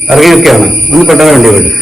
ഇറങ്ങിയൊക്കെയാണ് ഒന്ന് പെട്ടെന്ന് വണ്ടി വരും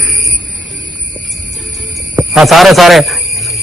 ആ സാറേ സാറേ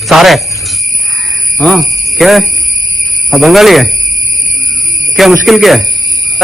സാറേ हाँ क्या है हाँ बंगाली है क्या मुश्किल क्या है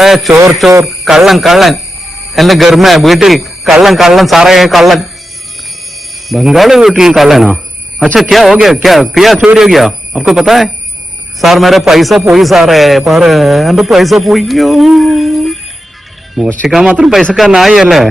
ഏ, ചോർ ചോർ കള്ളൻ കള്ളൻ എന്റെ ഗർമ വീട്ടിൽ കള്ളൻ കള്ളൻ സാറേ കള്ളൻ बंगाली वीटिल कॉलन अच्छा क्या हो गया क्या क्या चोरी हो गया आपको पता है സാർ മേരെ പൈസ പോയി സാറേ പറ എന്റെ പൈസ പോയോ മോഷ്ടിക്കാൻ മാത്രം പൈസക്കാരനായി അല്ലേ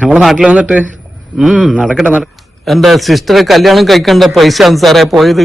നമ്മളെ നാട്ടിൽ വന്നിട്ട്. ഉം നടക്കട്ടെ നട എന്റെ സിസ്റ്ററെ കല്യാണം കഴിക്കേണ്ട പൈസ സാറേ പോയത്.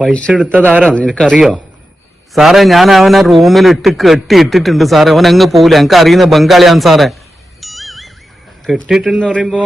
പൈസ എടുത്തത് ആരാ നിനക്കറിയോ സാറേ ഞാൻ അവനെ റൂമിൽ ഇട്ട് കെട്ടി ഇട്ടിട്ടുണ്ട് സാറേ. അവൻ അങ്ങ് പോവില്ല. എനിക്ക് അറിയുന്ന ബംഗാളിയാണ് സാറേ. കെട്ടിയിട്ടെന്ന് പറയുമ്പോ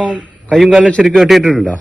കൈയും കാലും ശരിക്കും കെട്ടിയിട്ടുണ്ടോ?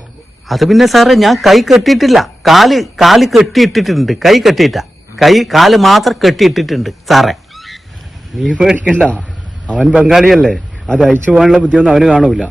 അത് പിന്നെ സാറേ ഞാൻ കൈ കെട്ടിയിട്ടില്ല. കാൽ കാൽ കെട്ടിയിട്ടിട്ടുണ്ട്. കൈ കെട്ടിയിട്ട. കൈ കാൽ മാത്രം കെട്ടിയിട്ടിട്ടുണ്ട് സാറേ. നീ പേടിക്കണ്ട. അവൻ ബംഗാളിയല്ലേ. അത് അയച്ചു പോകാനുള്ള ബുദ്ധിയൊന്നും അവന് കാണൂല.